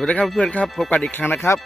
สวัสดีครับเพื่อนครับพบกันอีกครั้งนะครับ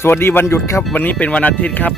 สวัสดีวันหยุดครับ วันนี้เป็นวันอาทิตย์ครับ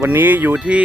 วันนี้อยู่ที่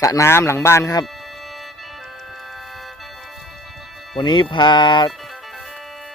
สระน้ำหลังบ้านครับ วันนี้พา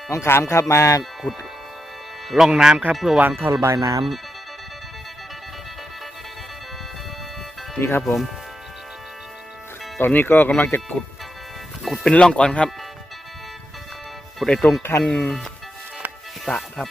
น้องขามครับมาขุดร่องน้ำครับ เพื่อวางท่อระบายน้ำนี่ครับผม ตอนนี้ก็กำลังจะขุด ขุดเป็นร่องก่อนครับ ขุดไอ้ตรงคันสระครับ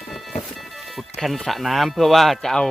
ขุดคันสระน้ำเพื่อว่าจะเอา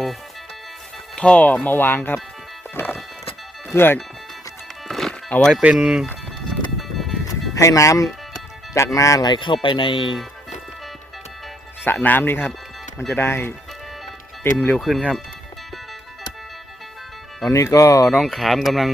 ท่อมาวางครับ เพื่อเอาไว้เป็นให้น้ำจากนาไหลเข้าไปในสระน้ำนี่ครับ มันจะได้เต็มเร็วขึ้นครับ ตอนนี้ก็น้องขามกำลัง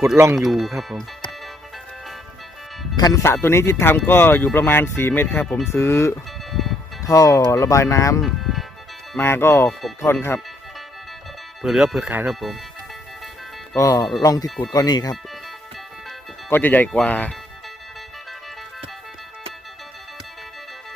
ขุดร่องอยู่ครับผม คันสระตัวนี้ที่ทำก็อยู่ประมาณ 4 เมตรครับ ผมซื้อท่อระบายน้ำมาก็ 6 ท่อนครับ เผื่อเหลือเผื่อขายครับผม ก็ร่องที่ขุดก็นี่ครับ ก็จะใหญ่กว่า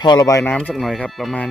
ท่อระบายน้ำสักหน่อยครับ ประมาณ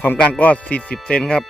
ความกว้างก็ 40 เซนครับ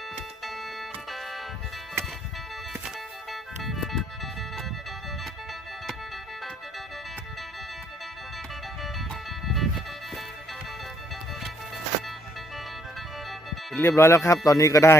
เรียบร้อยแล้วครับ ตอนนี้ก็ได้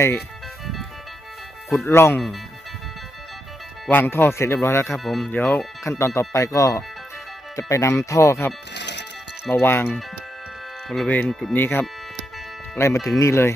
ขุดร่อง วางท่อเสร็จเรียบร้อยแล้วครับ ผมเดี๋ยวขั้นตอนต่อไปก็จะไปนำท่อครับ มาวางบริเวณจุดนี้ครับ ไล่มาถึงนี่เลย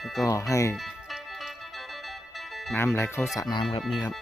แล้วก็ให้ น้ำไหลเข้าสระน้ำครับนี่ครับ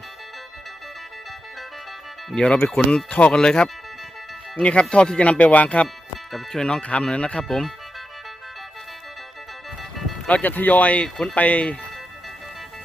เดี๋ยวเราไปขนท่อกันเลยครับ นี่ครับท่อที่จะนำไปวางครับจะไปช่วยน้องขามหน่อยนะครับ ผม เราจะทยอยขนไป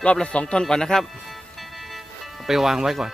รอบละสองท่อนก่อนนะครับ ไปวางไว้ก่อน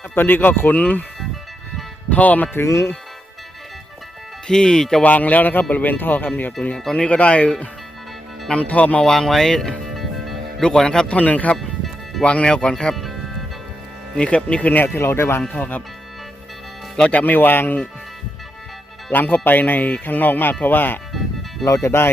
ครับตอนนี้ก็ขนท่อมาถึงที่จะวางแล้วนะครับ บริเวณท่อครับนี่ครับตัวนี้ ตอนนี้ก็ได้นำท่อมาวางไว้ ดูก่อนนะครับ ท่อนหนึ่งครับ วางแนวก่อนครับ นี่ครับนี่คือแนวที่เราได้วางท่อครับ เราจะไม่วาง ล้ำเข้าไปในข้างนอกมาก เพราะว่าเราจะได้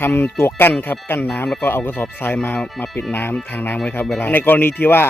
ทำตัวกั้นครับกั้นน้ำแล้วก็เอากระสอบทรายมามาปิดน้ำทางน้ำไว้ครับ เวลา ในกรณีที่ว่า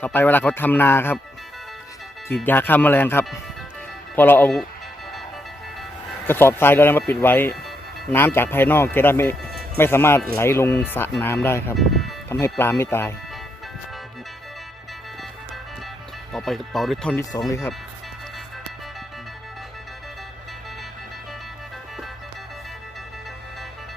ต่อไปเวลาเขาทำนาครับฉีดยาฆ่าแมลงครับ พอเราเอากระสอบทรายเรามาปิดไว้ น้ำจากภายนอกจะได้ไม่ไม่สามารถไหลลงสระน้ำได้ครับทำให้ปลาไม่ตาย ต่อไปต่อด้วยท่อนที่สองเลยครับ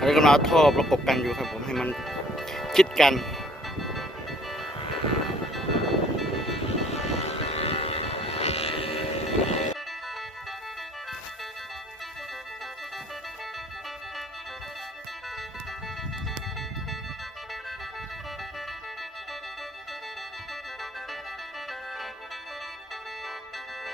ให้กำลังท่อประกบกันอยู่ครับผมให้มันชิดกัน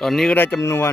ตอนนี้ก็ได้จำนวน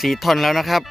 สี่ท่อนแล้วนะครับ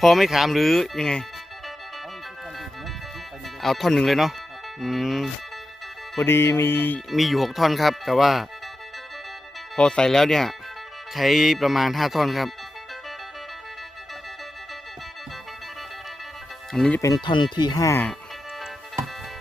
พอไม่ขามหรือยังไง เอาท่อนหนึ่งเลยเนาะอืมพอดีมีมีอยู่หกท่อนครับ แต่ว่า พอใส่แล้วเนี่ย ใช้ประมาณห้าท่อนครับ อันนี้จะเป็นท่อนที่ห้า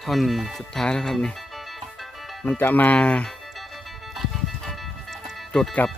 ท่อนสุดท้ายแล้วครับนี่ มันจะมา จุดกับ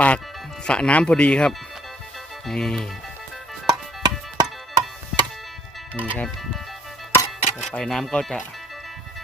ปากสระน้ำพอดีครับ นี่นี่ครับต่อไปน้ำก็จะ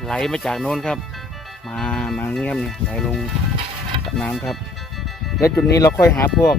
ไหลมาจากโน้นครับ มามาเงียบเนี่ยไหลลงสระน้ำครับ แล้วจุดนี้เราค่อยหาพวก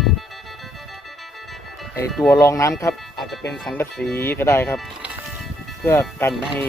ไอตัวรองน้ำครับ อาจจะเป็นสังกะสีก็ได้ครับ เพื่อกันให้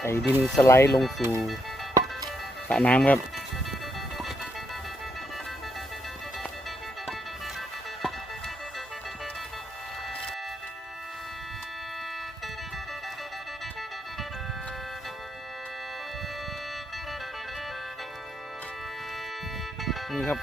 ไอดินสไลด์ลงสู่สระน้ำครับ นี่ครับ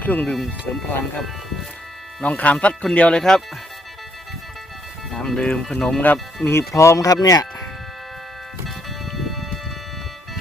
เครื่องดื่มเสริมพลังครับ น้องขามซัดคนเดียวเลยครับ น้ำดื่มขนมครับ มีพร้อมครับเนี่ย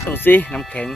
ดูสิน้ำแข็ง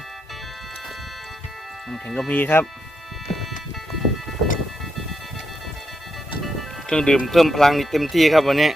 น้ำแข็งก็มีครับ เครื่องดื่มเพิ่มพลังนี่เต็มที่ครับวันนี้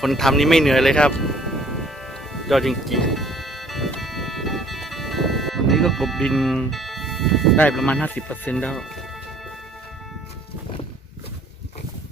คนทำนี่ไม่เหนื่อยเลยครับยอดจริงๆ วันนี้ก็กบดินได้ประมาณ 50%แล้ว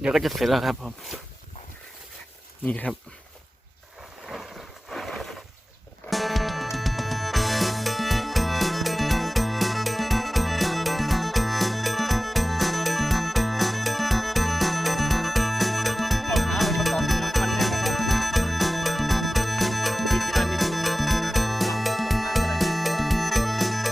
เดี๋ยวก็จะเสร็จแล้วครับผม นี่ครับ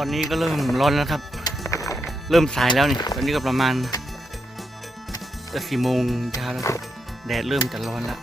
ตอนนี้ก็เริ่มร้อนแล้วครับ เริ่มสายแล้วนี่ตอนนี้ก็ประมาณจะสี่โมงเช้าแล้วครับแดดเริ่มจะร้อนแล้ว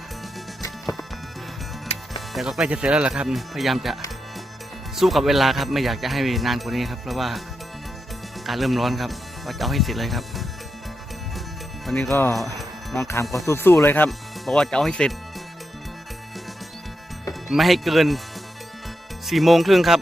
แต่ก็ใกล้จะเสร็จแล้วล่ะครับพยายามจะสู้กับเวลาครับ ไม่อยากจะให้นานกว่านี้ครับ เพราะว่าการเริ่มร้อนครับ ว่าจะเอาให้เสร็จเลยครับ ตอนนี้ก็น้องขามก็สู้ๆเลยครับบอกว่าจะเอาให้เสร็จ ไม่ให้เกินสี่โมงครึ่งครับ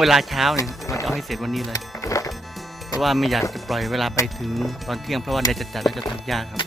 เวลาเช้าเนี่ยเราจะเอาให้เสร็จวันนี้เลย เพราะว่าไม่อยากจะปล่อยเวลาไปถึงตอนเที่ยงเพราะว่าแดดจะจัดแล้วจะทำยากครับ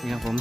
นี่ครับผม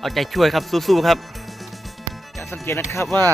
เอาใจช่วยครับสู้ๆครับอยากสังเกตนะครับว่า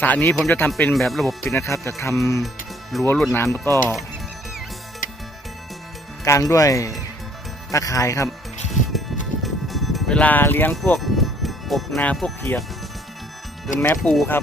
สระนี้ผมจะทำเป็นแบบระบบปิดนะครับ จะทำรั้วลวดน้ำแล้วก็กางด้วยตะข่ายครับ เวลาเลี้ยงพวกกบนาพวกเขียดหรือแม้ปูครับ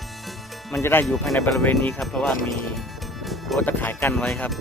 มันจะได้อยู่ภายในบริเวณนี้ครับเพราะว่ามีรั้วตะข่ายกั้นไว้ครับ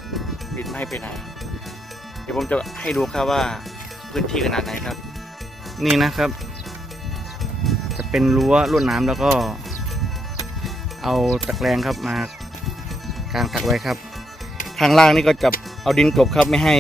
ปิดไม่ให้ไปไหน เดี๋ยวผมจะให้ดูครับว่าพื้นที่ขนาดไหนครับ นี่นะครับ จะเป็นรั้วลวดน้ำแล้วก็ เอาตะแกรงครับมากางถักไว้ครับ ทางล่างนี่ก็จะเอาดินกลบครับไม่ให้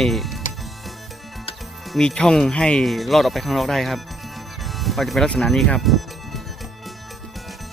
มีช่องให้ลอดออกไปข้างนอกได้ครับ ก็จะเป็นลักษณะนี้ครับ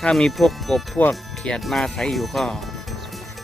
ถ้ามีพวกกบพวก เขียดมาใส่อยู่ก็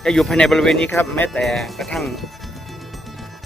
จะอยู่ภายในบริเวณนี้ครับ แม้แต่กระทั่ง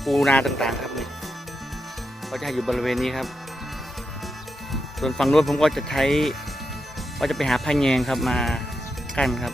ปูนาต่างๆ ครับนี่ก็จะอยู่บริเวณนี้ครับ ส่วนฝั่งนู้นผมก็จะใช้ก็จะไปหาพะแยงครับมากั้นครับ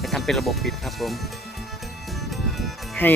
จะทำเป็นระบบปิดครับผม ให้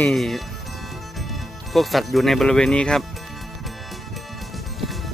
พวกสัตว์อยู่ในบริเวณนี้ครับ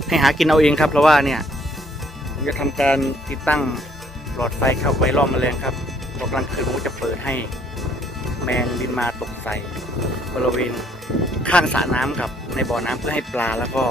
ให้หากินเอาเองครับเพราะว่าเนี่ยผมจะทำการติดตั้ง หลอดไฟครับไว้ล่อมแมลงครับพอกลางคืนผมจะเปิดให้แมงบินมาตกใส่บริเวณข้างสระน้ำครับ ในบ่อน้ำเพื่อให้ปลาแล้วก็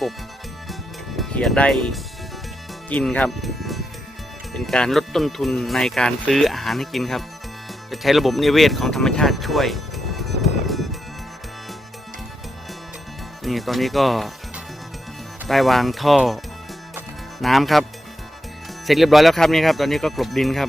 กบเขียดได้กินครับ เป็นการลดต้นทุนในการซื้ออาหารให้กินครับ จะใช้ระบบนิเวศของธรรมชาติช่วย นี่ตอนนี้ก็ได้วางท่อน้ำครับ ร็จเรียบร้อยแล้วครับนี่ครับ ตอนนี้ก็กลบดินครับ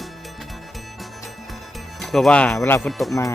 เพื่อว่าเวลาฝนตกมา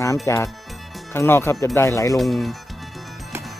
น้ำจากข้างนอกครับจะได้ไหลลง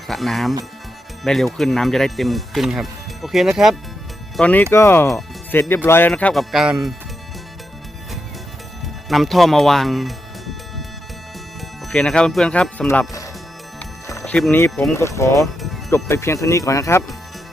สระน้ำได้เร็วขึ้นน้ำจะได้เต็มขึ้นครับ โอเคนะครับ ตอนนี้ก็เสร็จเรียบร้อยแล้วนะครับกับการนำท่อมาวาง โอเคนะครับเพื่อนๆครับสำหรับคลิปนี้ผมก็ขอจบไปเพียงเท่านี้ก่อนนะครับ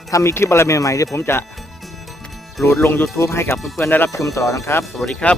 ถ้ามีคลิปอะไรใหม่ๆเดี๋ยวผมจะ โหลดลง YouTube ให้กับเพื่อนๆได้รับชมต่อนะครับ สวัสดีครับ